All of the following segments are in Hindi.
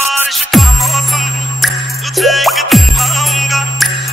बारिश का मौसम, तुझे एक दिन भाऊँगा।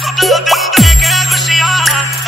अपना दिन दे खुशियाँ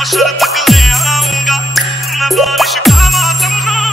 अशर तक ले आऊँगा। मैं बारिश का मौसम हूँ,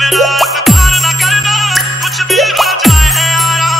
मेरा एतबार न करना। कुछ भी हो जाए यारा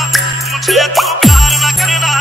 मुझे तू प्यार न करना।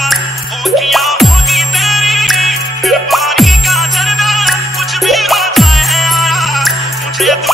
ओखियाँ होगी तेरी, फिर पानी का झरना। कुछ भी हो जाए यारा मुझे तू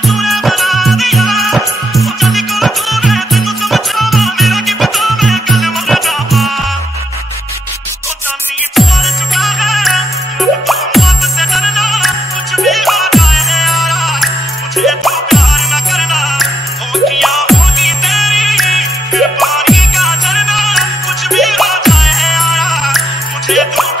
Yeah.